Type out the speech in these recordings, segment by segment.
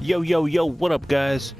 Yo, yo, yo, what up, guys?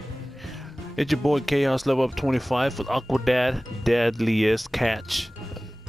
It's your boy Chaos Level Up 25 with Aqua Dad, Dadliest Catch,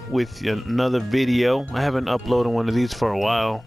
with another video. I haven't uploaded one of these for a while.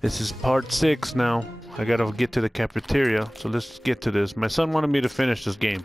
This is part 6 now. I gotta get to the cafeteria, so let's get to this. My son wanted me to finish this game.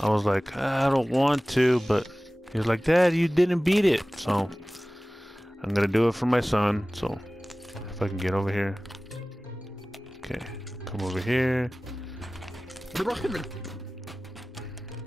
I was like, I don't want to, but he was like, Dad, you didn't beat it. So, I'm gonna do it for my son. So, if I can get over here. Okay, come over here.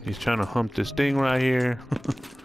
He's trying to hump this thing right here.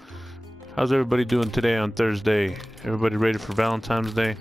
How's everybody doing today on Thursday? Everybody ready for Valentine's Day?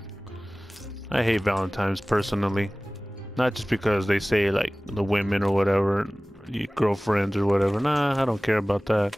I hate Valentine's personally. Not just because they say like the women or whatever, girlfriends or whatever. Nah, I don't care about that.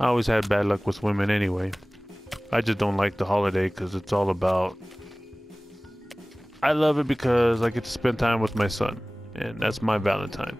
I always had bad luck with women anyway. I just don't like the holiday because it's all about. I love it because I get to spend time with my son, and that's my Valentine.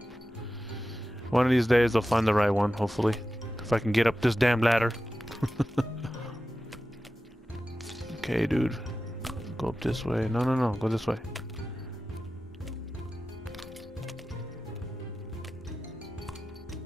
One of these days I'll find the right one, hopefully. If I can get up this damn ladder. okay, dude. Go up this way. No, no, no. Go this way.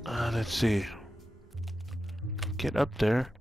Uh, let's see. Get up there.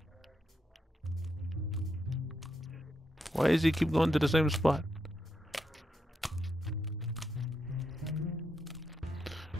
Why does he keep going to the same spot?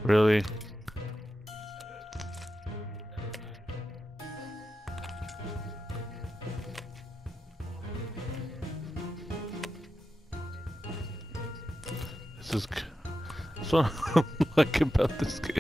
Really? This is... That's what I like about this game.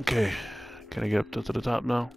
Okay, can I get up to, to the top now?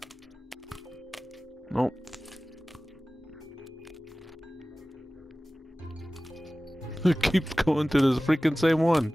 It keeps going to this freaking same one.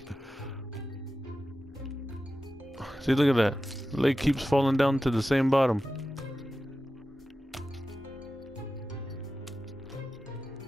See, look at that. Lake keeps falling down to the same bottom.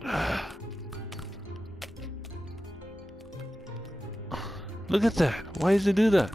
Look at that. Why does it do that?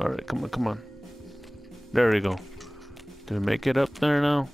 Alright, come on, come on. There we go. Do we make it up there now?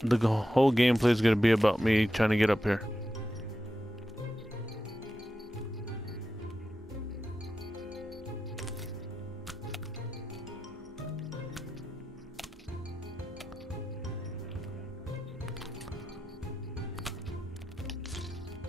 The whole gameplay is going to be about me trying to get up here.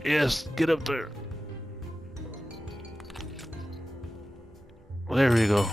Yes, get up there. There we go.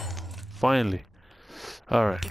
Finally. Alright.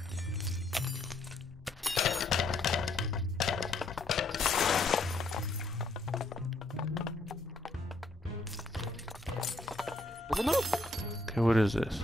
What is this?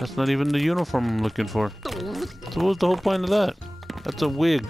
That's not even the uniform I'm looking for. So what's the whole point of that? That's a wig.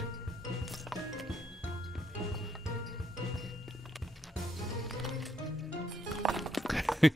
Do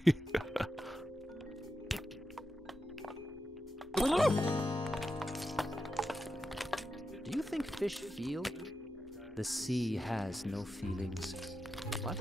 you think fish feel? The sea has no feelings. What?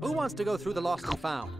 Who wants to go through the lost and found?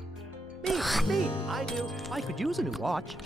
Me, me, I do. I could use a new watch.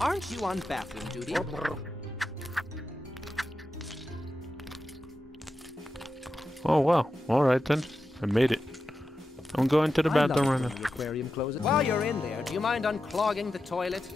Aren't you on bathroom duty? Oh wow! All right then, I made it. I'm going to the I'm bathroom right now. the aquarium closes. While you're in there, do you mind unclogging the toilet?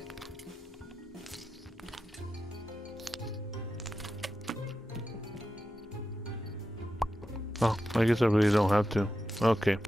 Oh, I guess I really don't have to. Okay.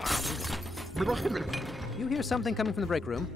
You hear something coming from the break room?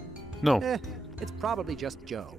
No, Eh, it's probably just Joe.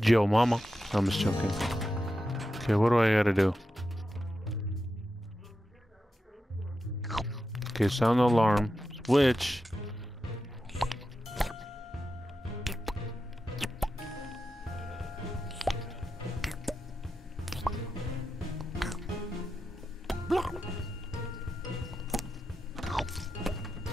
Joe Mama. I'm just joking. Okay, what do I gotta do? Okay, sound alarm. Switch.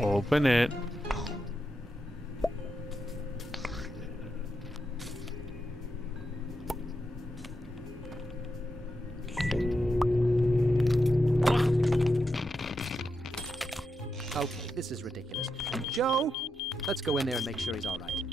Open it. Oh, this is ridiculous. Joe, let's go in there and make sure he's all right.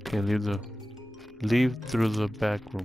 Okay, leave the leave through the back room.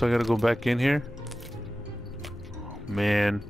So I gotta go back in here? Man.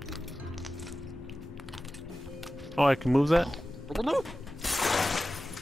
Oh, I can move that?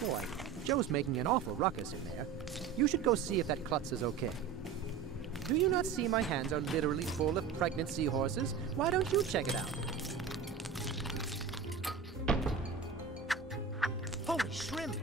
Boy, Joe's making an awful ruckus in there. You should go see if that klutz is okay. Do you not see my hands are literally full of pregnant seahorses? Why don't you check it out? Holy shrimp!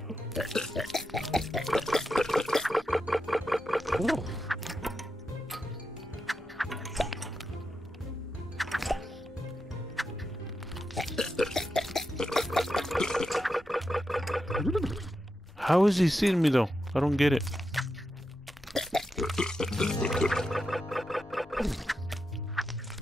How is he seeing me though? I don't get it.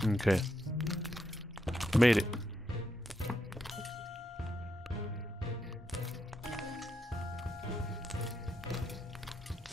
Okay. Made it.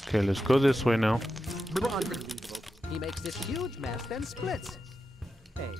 Okay, let's go this way now. He makes this huge mess, then splits. Hey,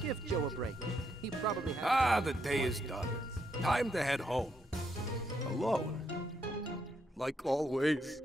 give Joe a break. He probably has. Ah, the day is done. Time to head home. Alone. Like always.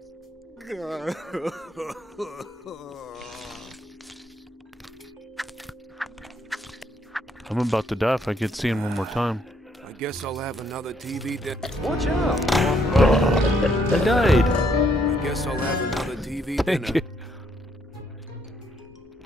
I'm about to die if I get seen one more time. I guess I'll have another TV then. Watch out! I died. I guess I'll have another TV Thank dinner. you.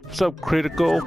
What's up, critical?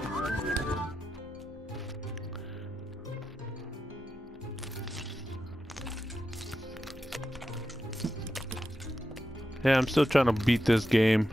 Yeah, I'm still trying to beat this game.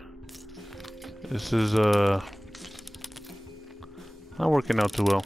This is uh not working out too well.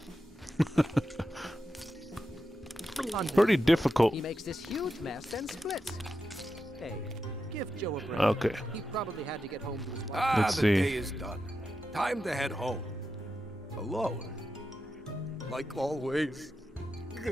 Pretty difficult. He makes this huge mess, then splits. Hey, give Joe a break. Okay. He probably had to get home to his wife. Ah, Let's the see. day is done. Time to head home. Alone. Like always.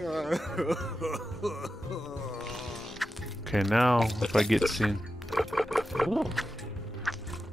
Okay, now if I get seen.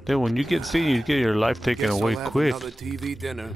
Dude, when you get seen, you get your life taken Guess away I'll have quick. Another TV dinner.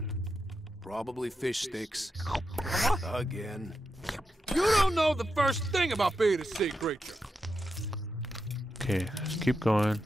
Probably fish sticks. Again. You don't know the first thing about being a sea creature. Okay, let's keep going.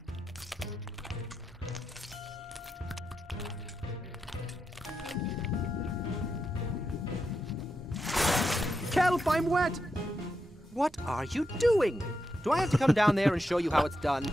Kelp, I'm wet! What are you doing? Do I have to come down there and show you how it's done?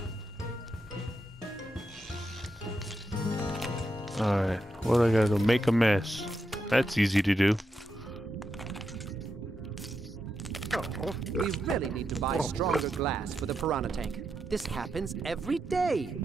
Alright, what do I gotta do? Make a mess. That's easy to do. Oh, we really need to buy stronger glass for the piranha tank. This happens every day.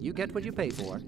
You get what you pay for.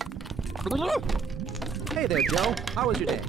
Hey there, Joe. How was your day?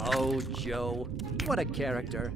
Oh, Joe. What a character.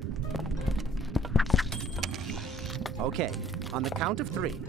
Okay, on the count of three.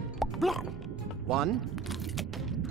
One,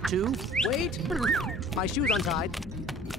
two, wait! My shoe's untied.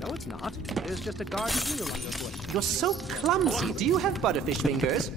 No, it's not. There's just a garden wheel on your foot. You're so clumsy. Do you have butterfish fingers?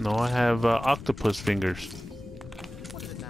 No, I have uh, octopus fingers. What is it now?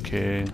Okay.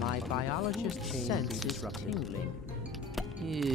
My biologist sense is tingling.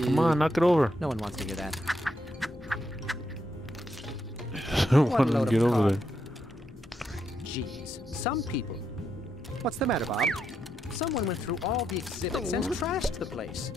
Come on, knock it over. No one wants to hear that. I don't want to get over car. there. Jeez, some people. What's the matter, Bob? Someone went through all the exhibits and trashed the place.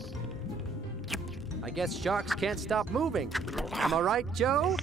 I guess sharks can't stop moving. Am I right, Joe?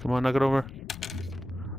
Come on, knock it over.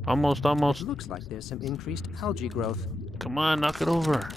Almost, almost. Looks like there's some increased algae growth. Come on, knock it over.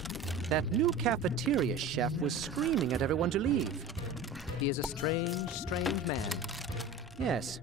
That new cafeteria chef was screaming at everyone to leave. He is a strange, strange man. Yes.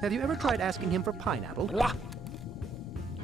Have you ever tried asking him for pineapple?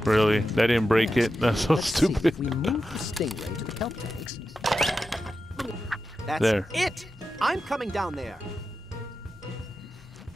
Really? That didn't break it? That's so Let's see stupid. if we move the stingray to the kelp tanks. That's There. it. I'm coming down there.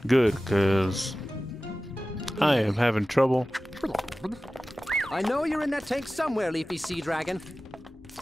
Good, because I am having trouble. I know you're in that tank somewhere, Leafy Sea Dragon.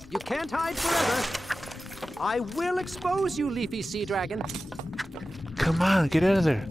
You can't hide forever. I will expose you, Leafy Sea Dragon. Come on, get out of there.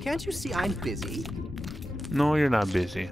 Can't you see I'm busy? No, you're not busy.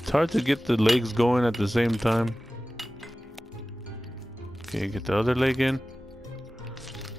It's hard to get the legs going at the same time. Okay, get the other leg in.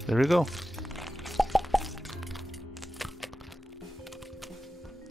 There we go.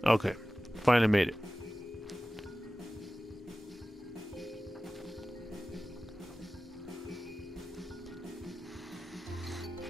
Okay, finally made it.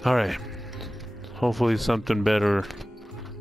Alright. Hopefully something better.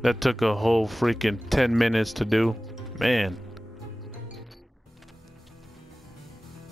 That took a whole freaking 10 minutes to do. Man.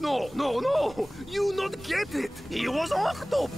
No, no, no! You not get it! He was octopus!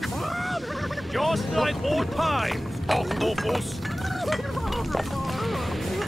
Just like old times, octopus!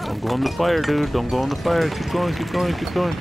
Don't go in the fire, dude. Don't go in the fire. Keep going, keep going, keep going.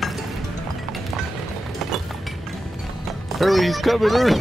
Hurry, he's coming, hurry.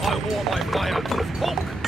I wore my fireproof hook!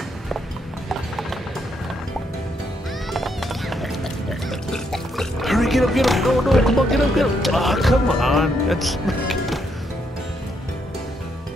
Hurry, get up, get up. No, no, come on, get up, get up. Ah, come on. That's...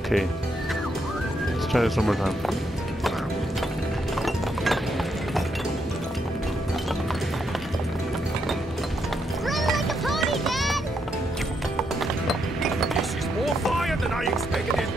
Okay. Let's try this one more time. Run like a pony, Dad! This is more fire than I expected!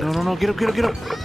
No, no, no, get up, get up, get up.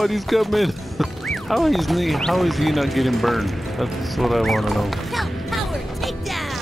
Come on, come on, he's coming. how is he? How is he not getting burned? That's what I want to know. Help, Howard, take down!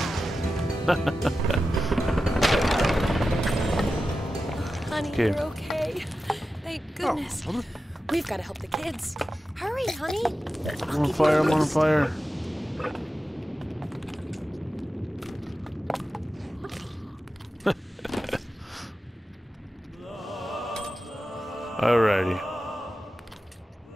Honey, Okay. you're okay. Thank oh, goodness. We've got to help the kids. Hurry, honey. I'm on fire. I'm on fire.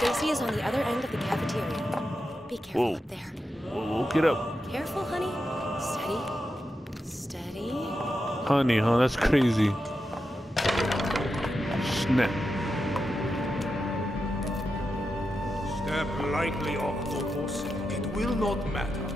Stacy is on the other end of the cafeteria. Be careful Whoa. up there. Whoa, whoa, get up. Careful, honey. Steady. Steady. Honey, huh? That's crazy. Snap. Step lightly, octopus. It will not matter.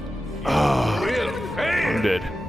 Ah. You will I'm fail! dead.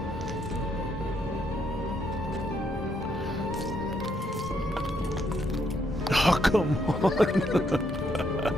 Oh, come on. Come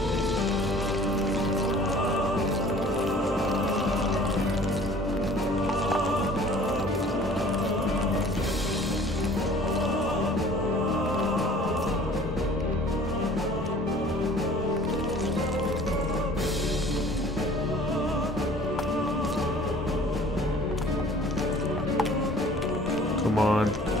on.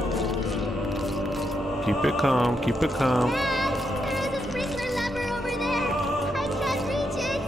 Keep it calm. Keep it calm. Dad, there's a sprinkler lever over there! I can't reach it!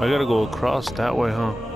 I gotta go across that way, huh?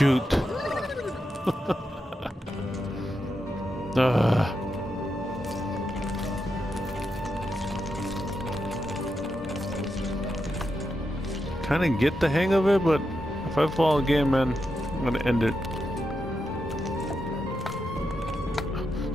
Shoot. Ugh. Kind of get the hang of it, but if I fall again, man, I'm gonna end it.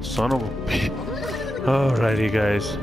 Son of a bitch. Alrighty, guys.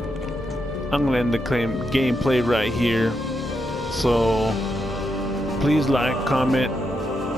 I'm gonna end the claim gameplay right here. So please like, comment,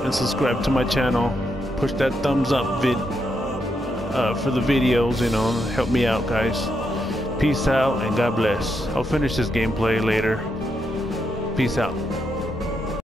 and subscribe to my channel. Push that thumbs up vid uh, for the videos, you know, help me out, guys. Peace out and God bless. I'll finish this gameplay later. Peace out.